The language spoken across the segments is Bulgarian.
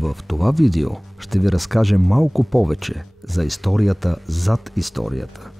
В това видео ще ви разкажем малко повече за историята зад историята.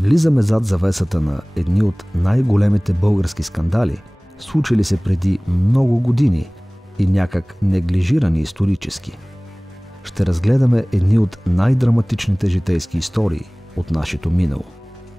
Влизаме зад завесата на едни от най-големите български скандали, случили се преди много години и някак неглижирани исторически. Ще разгледаме едни от най-драматичните житейски истории от нашето минало,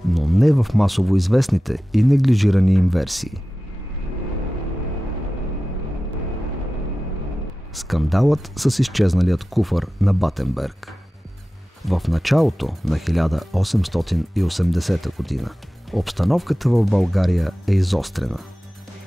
но не в масово известните и неглижирани им версии. Скандалът с изчезналият куфър на Батенберг. В началото на 1880 година обстановката в България е изострена.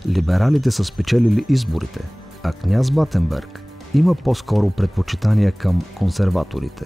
Либералите са спечелили изборите, а княз Батенберг има по-скоро предпочитания към консерваторите.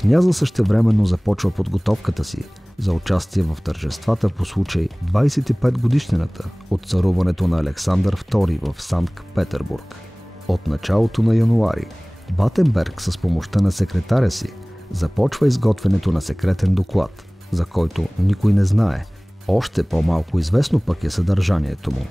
Княза същевременно започва подготовката си за участие в тържествата по случай 25 годишнината от царуването на Александър II в Санкт-Петербург – от началото на януари Батенберг с помощта на секретаря си започва изготвянето на секретен доклад, за който никой не знае. Още по-малко известно пък е съдържанието му.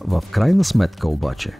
В крайна сметка обаче,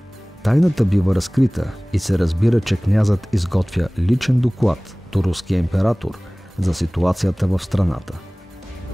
тайната бива разкрита и се разбира, че князът изготвя личен доклад до руския император за ситуацията в страната.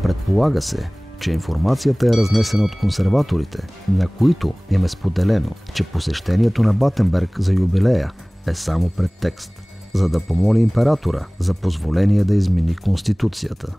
Предполага се, че информацията е разнесена от консерваторите, на които им е споделено, че посещението на Батенберг за юбилея е само предтекст, за да помоли императора за позволение да измени Конституцията.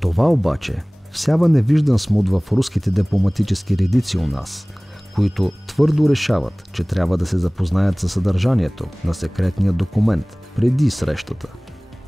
Това обаче всява невиждан смут в руските дипломатически редици у нас, които твърдо решават, че трябва да се запознаят със съдържанието на секретния документ преди срещата –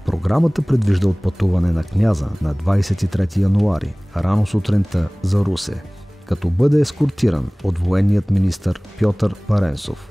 Програмата предвижда отпътуване на княза на 23 януари, рано сутринта за Русе, като бъде ескортиран от военният министр Пьотър Паренсов.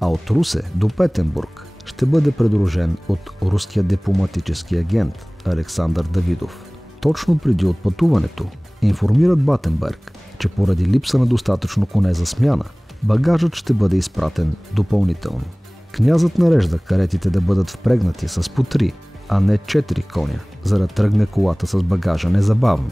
А от Русе до Петенбург ще бъде придружен от руския дипломатически агент Александър Давидов. Точно преди отпътуването информират Батенберг, че поради липса на достатъчно коне за смяна, багажът ще бъде изпратен допълнително. Князът нарежда каретите да бъдат впрегнати с по три а не 4 коня, за да тръгне колата с багажа незабавно.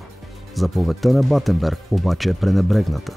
Заповедта на Батенберг обаче е пренебрегната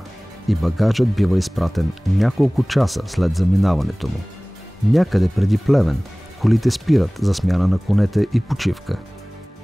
и багажът бива изпратен няколко часа след заминаването му. Някъде преди Плевен колите спират за смяна на конете и почивка.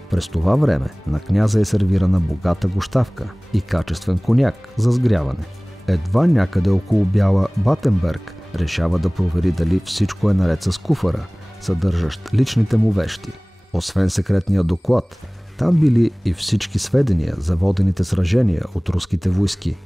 През това време на княза е сервирана богата гощавка и качествен коняк за сгряване. Едва някъде около бяла Батенберг решава да провери дали всичко е наред с куфара – съдържащ личните му вещи. Освен секретния доклад, там били и всички сведения за водените сражения от руските войски.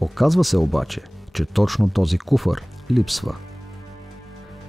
Оказва се обаче, че точно този куфър липсва.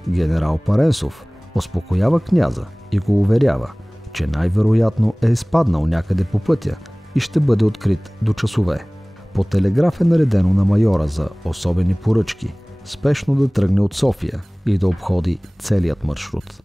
Генерал Паренсов успокоява княза и го уверява, че най-вероятно е изпаднал някъде по пътя и ще бъде открит до часове. По телеграф е наредено на майора за особени поръчки, спешно да тръгне от София и да обходи целият маршрут.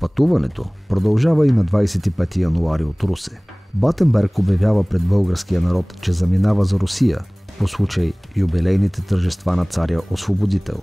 Пътуването продължава и на 25 януари от Русе. Батенберг обявява пред българския народ, че заминава за Русия по случай юбилейните тържества на царя Освободител.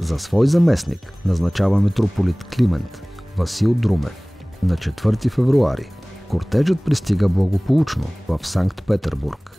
За свой заместник назначава митрополит Климент Васил Друмев. На 4 февруари кортежът пристига благополучно в Санкт-Петербург.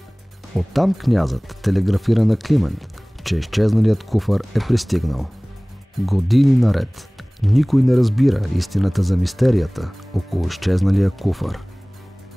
Оттам князът телеграфира на Климент, че изчезналият куфър е пристигнал – Години наред никой не разбира истината за мистерията около изчезналия куфър.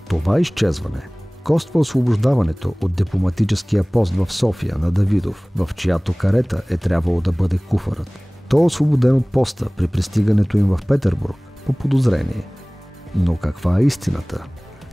Това изчезване коства освобождаването от дипломатическия пост в София на Давидов, в чиято карета е трябвало да бъде куфърът. Той е освободен от поста при пристигането им в Петербург по подозрение. Но каква е истината?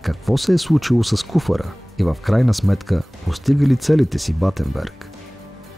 Какво се е случило с куфара и в крайна сметка постига ли целите си Батенберг?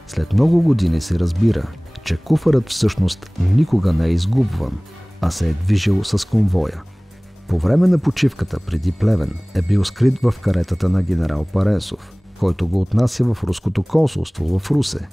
След много години се разбира, че куфарът всъщност никога не е изгубван, а се е движил с конвоя. По време на почивката преди Плевен е бил скрит в каретата на генерал Паренсов, който го отнася в руското консулство в Русе.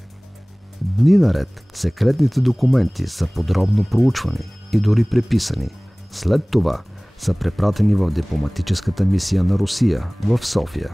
Дни наред секретните документи са подробно проучвани и дори преписани. След това са препратени в дипломатическата мисия на Русия в София.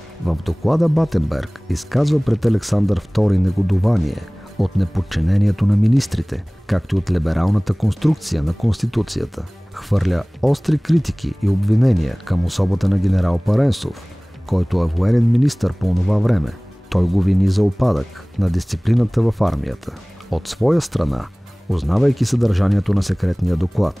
В доклада Батенберг изказва пред Александър II негодование – от неподчинението на министрите, както и от либералната конструкция на Конституцията. Хвърля остри критики и обвинения към особата на генерал Паренсов, който е военен министър по това време, той го вини за опадък на дисциплината в армията. От своя страна, узнавайки съдържанието на секретния доклад,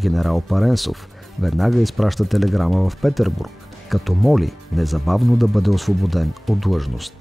генерал Паренсов веднага изпраща телеграма в Петербург, като моли незабавно да бъде освободен от длъжност.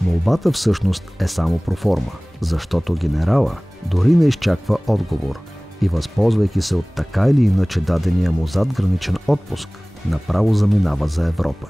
Молбата всъщност е само проформа, защото генерала дори не изчаква отговор и възползвайки се от така или иначе дадения му задграничен отпуск, направо заминава за Европа.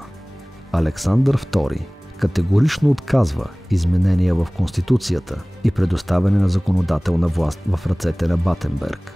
Александър II категорично отказва изменения в Конституцията и предоставяне на законодателна власт в ръцете на Батенберг.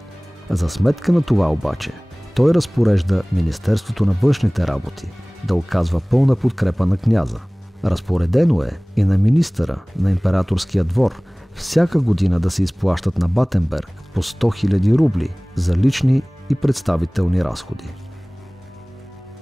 За сметка на това обаче, той разпорежда Министерството на външните работи да оказва пълна подкрепа на княза. Разпоредено е и на министъра на императорския двор всяка година да се изплащат на Батенберг по 100 000 рубли за лични и представителни разходи.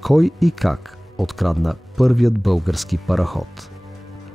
Кой и как открадна първият български параход?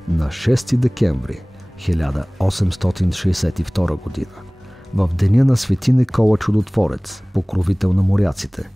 На 6 декември 1862 година, в деня на Свети Никола Чудотворец, покровител на моряците,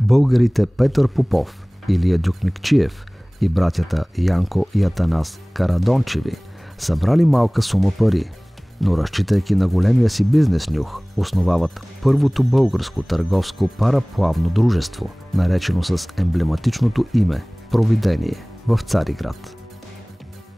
българите Петър Попов, Илия Дюкмикчиев и братята Янко и Атанас Карадончеви събрали малка сума пари – но разчитайки на големия си бизнес нюх, основават първото българско търговско параплавно дружество, наречено с емблематичното име Провидение в Цариград.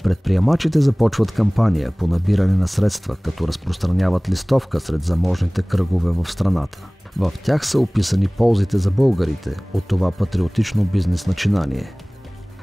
Предприемачите започват кампания по набиране на средства, като разпространяват листовка сред заможните кръгове в страната. В тях са описани ползите за българите от това патриотично бизнес начинание.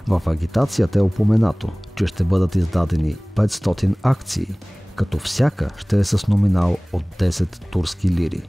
В агитацията е упоменато, че ще бъдат издадени 500 акции, като всяка ще е с номинал от 10 турски лири.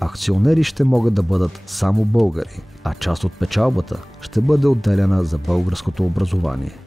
Акционери ще могат да бъдат само българи, а част от печалбата ще бъде отделена за българското образование.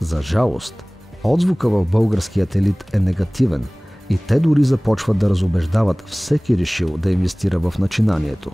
За жалост, отзвука в българският елит е негативен и те дори започват да разобеждават всеки решил да инвестира в начинанието.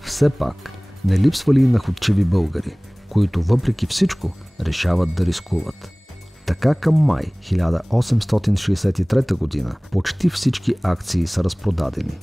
Все пак, не липсва ли и находчиви българи, които въпреки всичко решават да рискуват – така към май 1863 г. почти всички акции са разпродадени.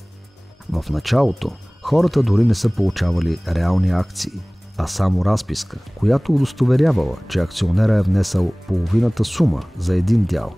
В началото хората дори не са получавали реални акции, а само разписка, която удостоверявала, че акционера е внесъл половината сума за един дял,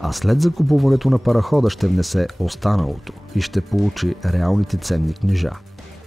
а след закупуването на парахода ще внесе останалото и ще получи реалните ценни книжа.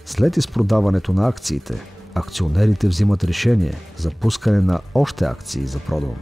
След изпродаването на акциите, акционерите взимат решение за пускане на още акции за продан.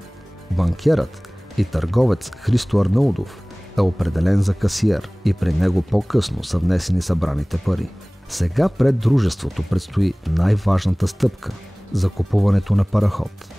Банкерът и търговец Христо Арнаудов е определен за касиер и при него по-късно са внесени събраните пари. Сега пред дружеството предстои най-важната стъпка – закупуването на параход.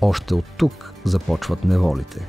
Още от тук започват неволите.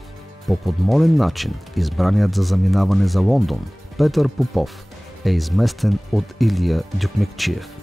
По подмолен начин, избраният за заминаване за Лондон, Петър Попов, е изместен от Илия Дюкмекчиев.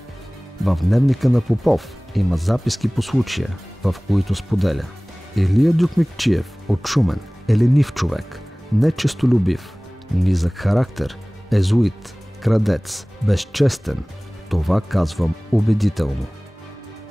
В дневника на Попов има записки по случая, в които споделя – Илия Дюкмикчиев от Шумен е ленив човек, нечестолюбив, низък характер, езуит, крадец, безчестен. Това казвам убедително.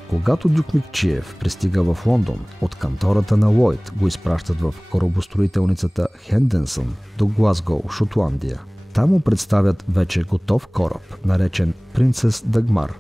Когато Дюкмикчиев пристига в Лондон, от кантората на Лойд го изпращат в корабостроителницата Хенденсън до Глазгоу, Шотландия. Там му представят вече готов кораб, наречен Принцес Дагмар.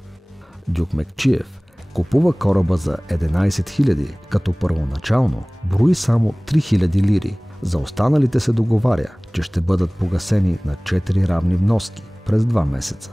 Дюкмекчиев Купува кораба за 11 000, като първоначално брои само 3000 лири. За останалите се договаря, че ще бъдат погасени на 4 равни вноски през 2 месеца.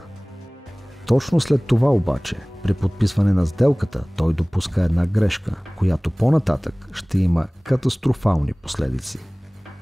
Точно след това обаче, при подписване на сделката, той допуска една грешка, която по-нататък ще има катастрофални последици.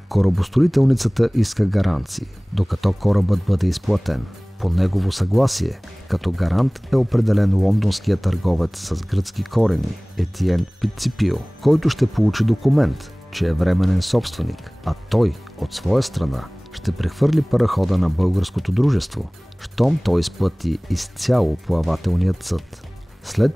Корабостроителницата иска гаранции, докато корабът бъде изплатен. По негово съгласие, като гарант е определен лондонският търговец с гръцки корени Етиен Пиципио, който ще получи документ, че е временен собственик, а той, от своя страна, ще прехвърли парахода на българското дружество, щом той изплати изцяло плавателният съд. След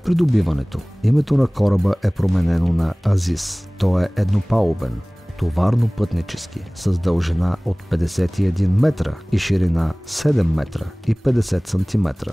придобиването, името на кораба е променено на Азис. Той е еднопалубен, товарно-пътнически с дължина от 51 метра и ширина 7 метра и 50 см.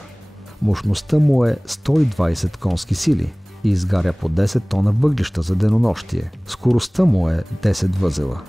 Мощността му е 120 конски сили и изгаря по 10 тона въглища за денонощие. Скоростта му е 10 възела.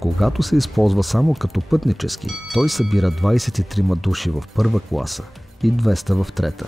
Когато се използва само като пътнически, той събира 23 души в първа класа и 200 в трета.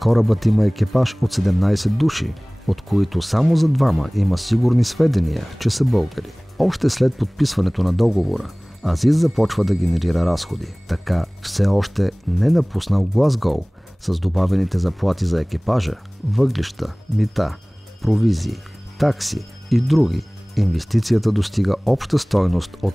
Корабът има екипаж от 17 души, от които само за двама има сигурни сведения, че са българи. Още след подписването на договора, Азис започва да генерира разходи. Така все още не напуснал Глазгол с добавените заплати за екипажа, въглища, мита, провизии, такси и други. Инвестицията достига обща стойност от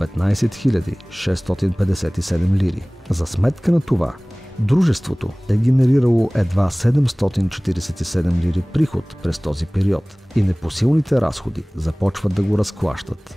15 657 лири. За сметка на това, Дружеството е генерирало едва 747 лири приход през този период и непосилните разходи започват да го разклащат.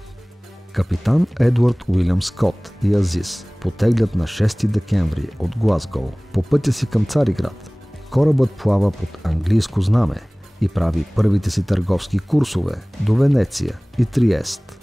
Капитан Едвард Уилям Скот и Азис потеглят на 6 декември от Глазгол по пътя си към Цариград. Корабът плава под английско знаме и прави първите си търговски курсове до Венеция и Триест.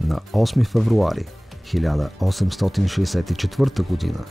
На 8 февруари 1864 година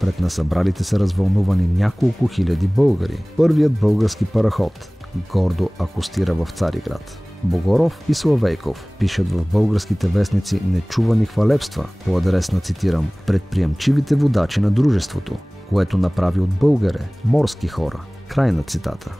пред насъбралите се развълнувани няколко хиляди българи. Първият български параход гордо акустира в Цариград. Богоров и Славейков пишат в българските вестници нечувани хвалебства по адрес на, цитирам, предприемчивите водачи на дружеството, което направи от българе морски хора. Край на цитата.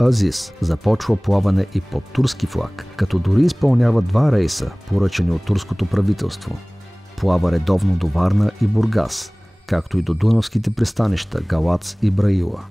Азис започва плаване и под турски флаг, като дори изпълнява два рейса, поръчани от турското правителство. Плава редовно до Варна и Бургас, както и до дунавските пристанища Галац и Браила.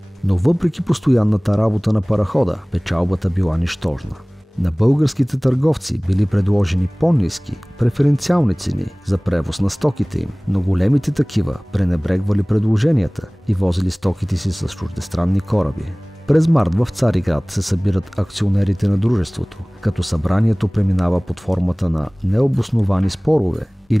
Но въпреки постоянната работа на парахода, печалбата била нищожна. На българските търговци били предложени по-низки, преференциални цени за превоз на стоките им, но големите такива пренебрегвали предложенията и возили стоките си с чуждестранни кораби. През март в Цариград се събират акционерите на дружеството, като събранието преминава под формата на необосновани спорове и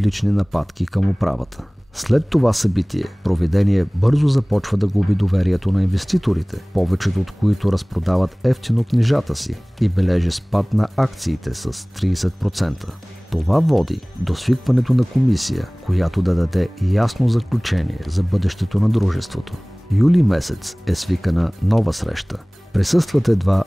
лични нападки към управата. След това събитие, проведение бързо започва да губи доверието на инвеститорите, повечето от които разпродават ефтино книжата си и бележи спад на акциите с 30%. Това води до свикването на комисия, която да даде ясно заключение за бъдещето на дружеството. Юли месец е свикана нова среща. Присъстват едва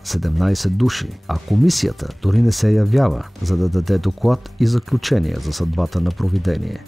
17 души, а комисията дори не се явява, за да даде доклад и заключение за съдбата на провидение.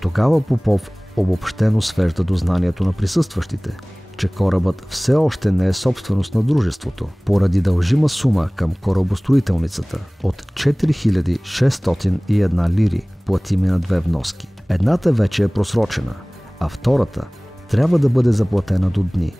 Тогава Попов обобщено свежда до знанието на присъстващите, че корабът все още не е собственост на дружеството, поради дължима сума към корабостроителницата от 4601 лири, платими на две вноски. Едната вече е просрочена, а втората трябва да бъде заплатена до дни.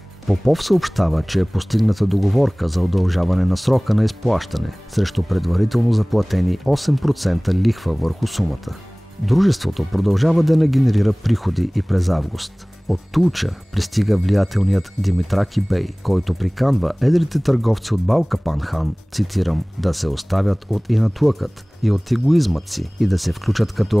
Попов съобщава, че е постигната договорка за удължаване на срока на изплащане срещу предварително заплатени 8% лихва върху сумата. Дружеството продължава да не генерира приходи и през август. От Тулча пристига влиятелният Димитраки Бей, който приканва едрите търговци от Балкапан хан, цитирам, да се оставят от инатлъкът и от егоизмът си и да се включат като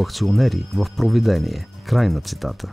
акционери в провидение. Край на цитата.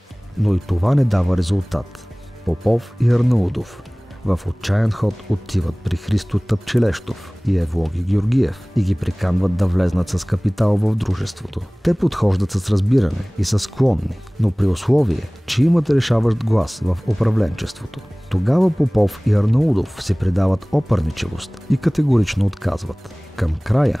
Но и това не дава резултат. Попов и Арнаудов в отчаян ход отиват при Христо Тъпчелещов и Евлоги Георгиев и ги приканват да влезнат с капитал в дружеството. Те подхождат с разбиране и са склонни, но при условие, че имат решаващ глас в управленчеството. Тогава Попов и Арнаудов се предават опърничевост и категорично отказват. Към края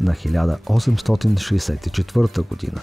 на 1864 година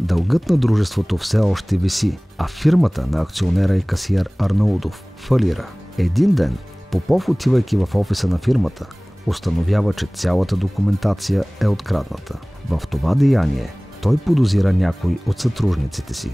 Дългът на дружеството все още виси, а фирмата на акционера и касиер Арнаудов фалира. Един ден Попов, отивайки в офиса на фирмата, установява, че цялата документация е открадната. В това деяние той подозира някой от сътрудниците си.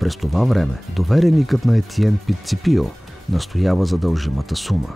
През това време довереникът на Етиен Пицципио настоява за дължимата сума.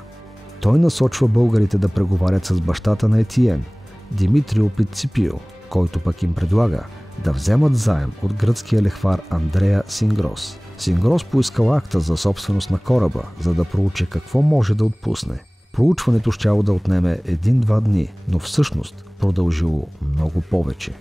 Той насочва българите да преговарят с бащата на Етиен, Димитрио Пицципио, който пък им предлага да вземат заем от гръцкия лехвар Андрея Сингрос – Сингрос поискал акта за собственост на кораба, за да проучи какво може да отпусне. Проучването щяло да отнеме един-два дни, но всъщност продължило много повече.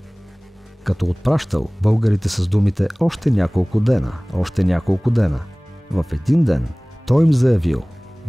Като отпращал българите с думите още няколко дена, още няколко дена. В един ден той им заявил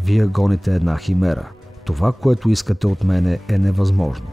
«Вие гоните една химера. Това, което искате от мене е невъзможно».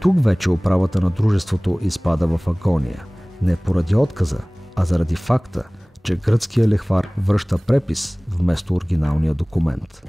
Тук вече управата на дружеството изпада в агония. Не поради отказа, а заради факта, че гръцкият лехвар връща препис вместо оригиналния документ.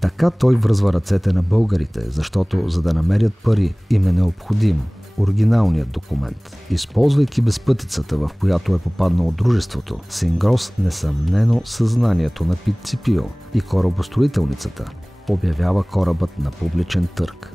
Така той връзва ръцете на българите, защото за да намерят пари им е необходим оригиналният документ. Използвайки безпътицата, в която е попаднало дружеството, Сингрос несъмнено съзнанието на Пицципио и корабостроителницата обявява корабът на публичен търг.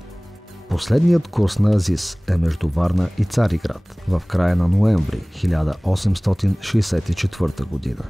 Последният курс на Азис е между Варна и Цариград в края на ноември 1864 година.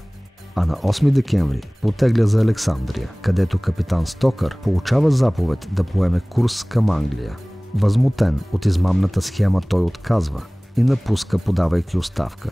А на 8 декември потегля за Александрия, където капитан Стокър получава заповед да поеме курс към Англия. Възмутен от измамната схема той отказва и напуска подавайки оставка.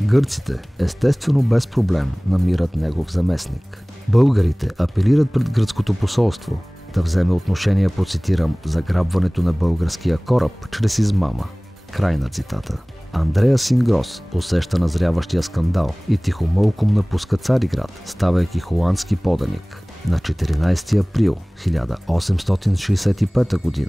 Гърците, естествено без проблем, намират негов заместник. Българите апелират пред гръцкото посолство да вземе отношение по цитирам заграбването на българския кораб чрез измама. Край на цитата. Андрея Сингрос усеща назряващия скандал и тихомълком напуска Цариград, ставайки холандски поданик. На 14 април 1865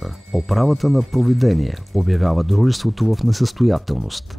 г. оправата на Провидение обявява дружеството в несъстоятелност.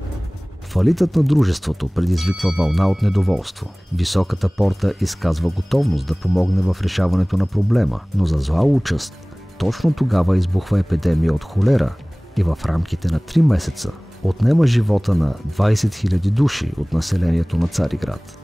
Фалитът на дружеството предизвиква вълна от недоволство. Високата порта изказва готовност да помогне в решаването на проблема, но за зла участ точно тогава избухва епидемия от холера и в рамките на 3 месеца отнема живота на 20 000 души от населението на Цариград.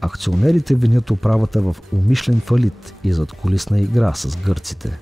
Акционерите винят управата в умишлен фалит и зад колисна игра с гърците.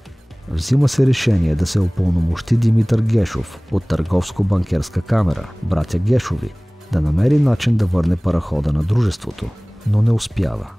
Взима се решение да се опълномощи Димитър Гешов от Търговско-банкерска камера, братя Гешови, да намери начин да върне парахода на дружеството, но не успява.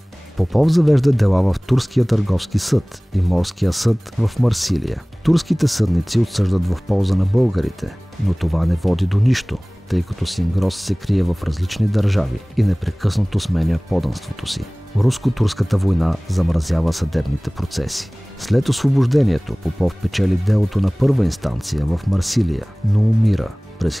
Попов завежда дела в Турския търговски съд и Морския съд в Марсилия. Турските съдници отсъждат в полза на българите, но това не води до нищо, тъй като Сингрос се крие в различни държави и непрекъснато сменя поданството си. Руско-турската война замразява съдебните процеси. След освобождението Попов печели делото на първа инстанция в Марсилия, но умира през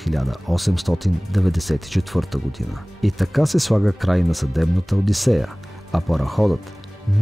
1894 година. И така се слага край на съдебната Одисея, а параходът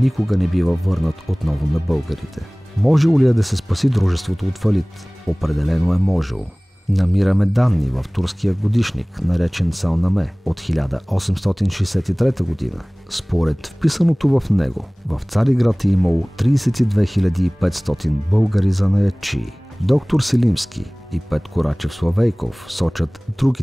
никога не бива върнат отново на българите. Може ли е да се спаси дружеството от фалит? Определено е можело. Намираме данни в турския годишник, наречен Салнаме от 1863 година. Според вписаното в него, в Цариград е имало 32 500 българи за наячи. Доктор Селимски и Петко Рачев Славейков сочат други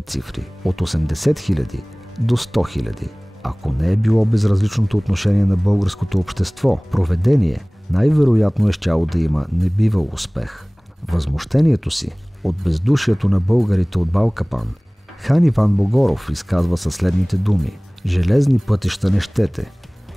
цифри от 80 000 до 100 000. Ако не е било безразличното отношение на българското общество, проведение най-вероятно е щяло да има небивал успех. Възмущението си от бездушието на българите от Балкапан, хан Иван Богоров изказва със следните думи. Железни пътища не щете,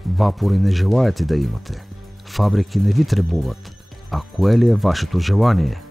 вапори не желаете да имате, фабрики не ви требуват, а кое ли е вашето желание?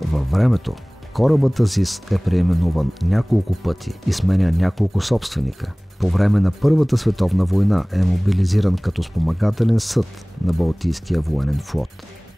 Във времето корабът Азис е преименуван няколко пъти и сменя няколко собственика. По време на Първата световна война е мобилизиран като спомагателен съд на Балтийския военен флот.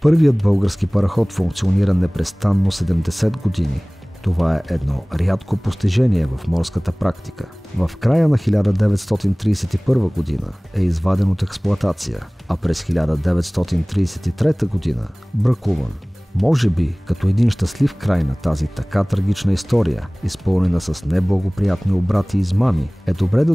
Първият български параход функционира непрестанно 70 години. Това е едно рядко постижение в морската практика. В края на 1931 година е изваден от експлоатация, а през 1933 година бракуван. Може би, като един щастлив край на тази така трагична история, изпълнена с неблагоприятни обрати и измами, е добре да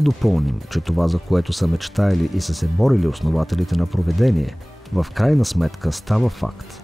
допълним, че това, за което са мечтаяли и са се борили основателите на проведение, в крайна сметка става факт.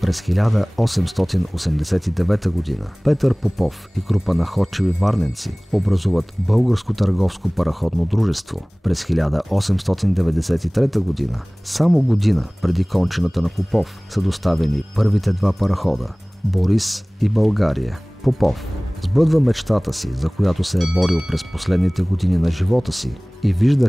През 1889 г. Петър Попов и група находчиви варненци образуват Българско търговско параходно дружество. През 1893 г. само година преди кончината на Попов са доставени първите два парахода – Борис и България. Попов сбъдва мечтата си, за която се е борил през последните години на живота си и вижда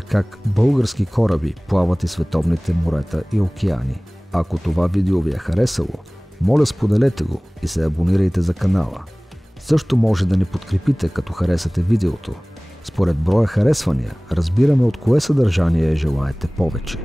как български кораби плават и световните морета и океани. Ако това видео ви е харесало, моля споделете го и се абонирайте за канала. Също може да ни подкрепите, като харесате видеото. Според броя харесвания, разбираме от кое съдържание желаете повече.